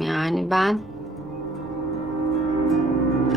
Yani ben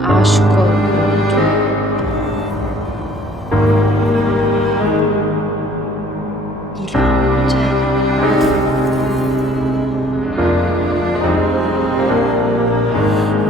aşık oldum.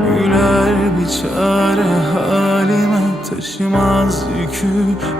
Güler bir çare Taşımaz yükü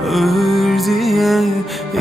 ağır diye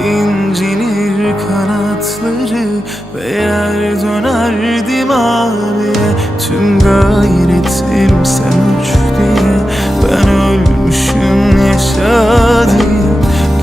incinir kanatları Ve yer dönerdi maviye Tüm gayretim sen uç diye Ben ölmüşüm yaşa diye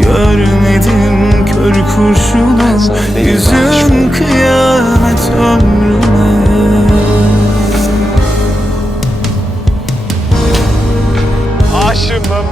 Görmedim kör kurşunu Yüzüm kıyamet ömrüme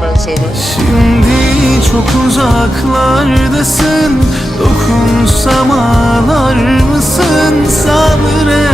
ben sana. Şimdi çok uzaklardasın. Dokunsam ağlar mısın? Sabret.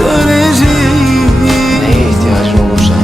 Döneceğim. Neye ihtiyacın olursa.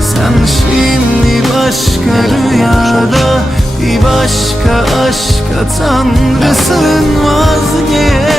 Sen şimdi başka rüyada Bir başka aşka tanrısın. Vazgeç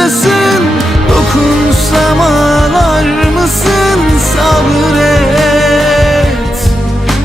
Neredesin? Dokunsam ağlar mısın? Sabret.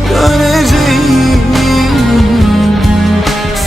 Döneceğim.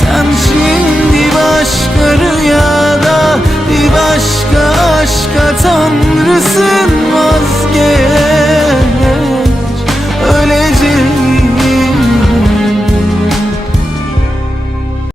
Sen şimdi başka rüyada bir başka aşka tanrısın.